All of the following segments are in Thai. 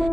สวัส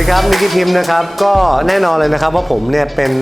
ดีครับนิกิพิมพ์นะครับ ก็แน่นอนเลยนะครับว่าผมเนี่ยเป็น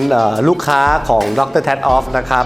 ลูกค้าของดร t ท d Off นะครับ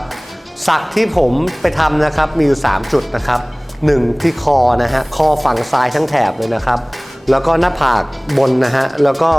สักที่ผมไปทำนะครับมีอยู่ 3 จุดนะครับ1ที่คอนะฮะคอฝั่งซ้ายทั้งแถบเลยนะครับ แล้วก็หน้าผากบนนะฮะแล้วก็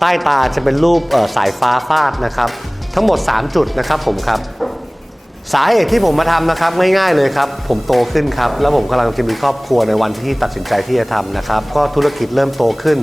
ใต้ตาจะเป็นรูปสายฟ้าฟาดนะครับ ทั้งหมด 3 จุดนะครับผมครับ สาเหตุที่ผมมาทำนะครับง่ายๆเลยครับ ผมโตขึ้นครับ แล้วผมกำลังจะมีครอบครัวในวันที่ตัดสินใจที่จะทำนะครับ ก็ธุรกิจเริ่มโตขึ้น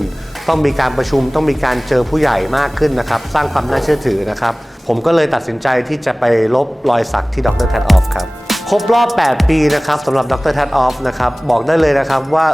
ต้องมีการประชุมต้องมีการเจอผู้ใหญ่มากขึ้นนะครับ สร้างความน่าเชื่อถือนะครับ ผมก็เลยตัดสินใจที่จะไปลบรอยสักที่ดรแทดออฟครับครบรอบ 8 ปีนะครับสำหรับดรแทดออฟนะครับบอกได้เลยนะครับว่า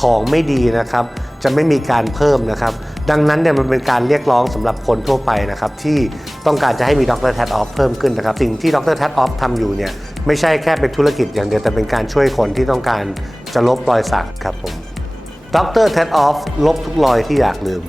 ของไม่ดีนะครับ จะไม่มีการเพิ่มนะครับ ดังนั้นเนี่ยมันเป็นการเรียกร้องสำหรับคนทั่วไปนะครับ ที่ต้องการจะให้มีดรแทดออฟเพิ่มขึ้นนะครับ สิ่งที่ดรแทดออฟทำอยู่เนี่ยไม่ใช่แค่เป็นธุรกิจอย่างเดียว แต่เป็นการช่วยคนที่ต้องการจะลบรอยสักครับผมดรแทดออฟลบทุกรอยที่อยากลืม